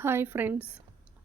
Hi friends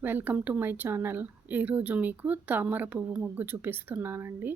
welcome to my channel. ఈరోజు మీకు తామర పువ్వు ముగ్గు చూపిస్తున్నానండి.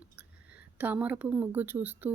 తామర పువ్వు ముగ్గు చూస్తూ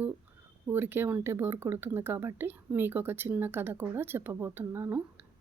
ఊరికే ఉంటే బోర్ కొడుతుంది కాబట్టి మీకు ఒక చిన్న కథ కూడా చెప్పబోతున్నాను.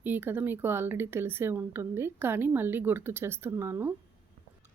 ఈ కథ మీకు ఆల్రెడీ తెలిసే ఉంటుంది కానీ మళ్ళీ గుర్తు చేస్తున్నాను.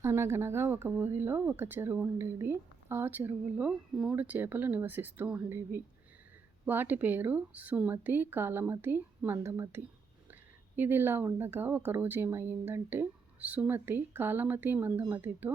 అనగనగా ఒక ఊరిలో ఒక చెరువు ఉండేది. ఆ చెరువులో మూడు చేపలు నివసిస్తూ ఉండేవి. వాటి పేరు సుమతి కాలమతి మందమతి. ఇది ఇలా ఉండగా ఒకరోజు ఏమైందంటే సుమతి కాలమతి మందమతితో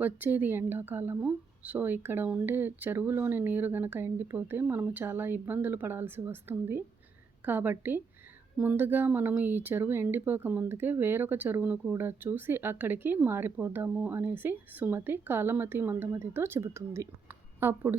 వచ్చేది ఎండాకాలము. సో ఇక్కడ ఉండే చెరువులోని నీరు గనక ఎండిపోతే మనము చాలా ఇబ్బందులు పడాల్సి వస్తుంది. కాబట్టి ముందుగా మనము ఈ చెరువు ఎండిపోక ముందుకే వేరొక చెరువును కూడా చూసి అక్కడికి మారిపోదాము అనేసి సుమతి కాలమతి మందమతితో చెబుతుంది. అప్పుడు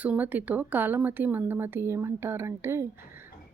సుమతితో కాలమతి మందమతి ఏమంటారంటే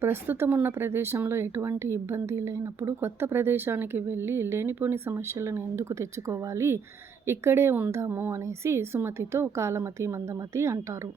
ప్రస్తుతం ఉన్న ప్రదేశంలో ఎటువంటి ఇబ్బంది లేనప్పుడు కొత్త ప్రదేశానికి వెళ్ళి లేనిపోని సమస్యలను ఎందుకు తెచ్చుకోవాలి? ఇక్కడే ఉందాము అనేసి సుమతితో కాలమతి మందమతి అంటారు.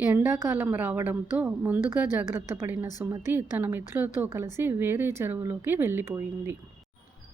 ఎండాకాలం రావడంతో ముందుగా జాగ్రత్త పడిన సుమతి తన మిత్రులతో కలిసి వేరే చెరువులోకి వెళ్ళిపోయింది.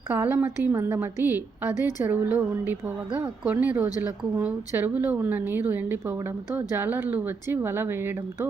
కాలమతి మందమతి అదే చెరువులో ఉండిపోవగా కొన్ని రోజులకు చెరువులో ఉన్న నీరు ఎండిపోవడంతో జాలర్లు వచ్చి వల వేయడంతో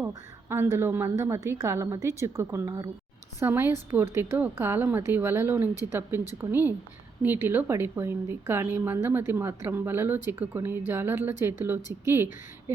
అందులో మందమతి కాలమతి చిక్కుకున్నారు. సమయస్ఫూర్తితో కాలమతి వలలో నుంచి తప్పించుకొని నీటిలో పడిపోయింది. కానీ మందమతి మాత్రం వలలో చిక్కుకొని జాలర్ల చేతిలో చిక్కి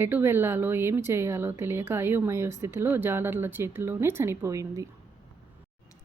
ఎటు వెళ్ళాలో ఏమి చేయాలో తెలియక అయోమయ స్థితిలో జాలర్ల చేతిలోనే చనిపోయింది.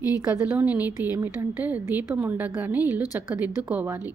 ఈ కథలోని నీతి ఏమిటంటే దీపం ఉండగానే ఇల్లు చక్కదిద్దుకోవాలి.